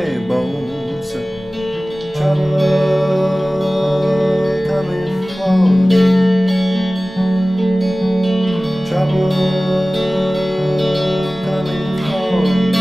and their bones. Me. Trouble coming for me.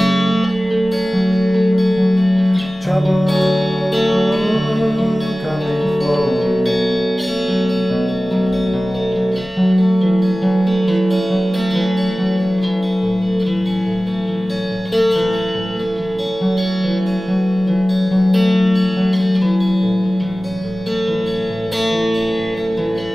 Trouble coming for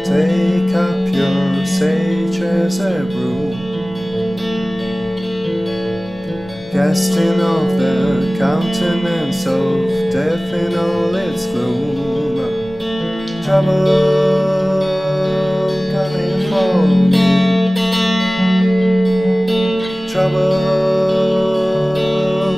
Take up your sage as a broom, casting off the countenance of death in all its gloom. Trouble coming for me, trouble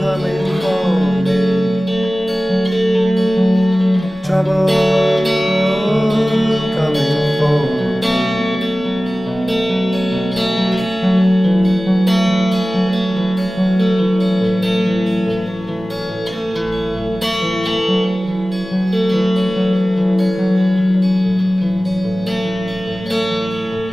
coming for me, trouble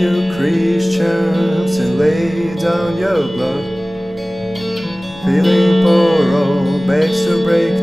you Christians, and lay down your blood. Feeling poor, all backs to break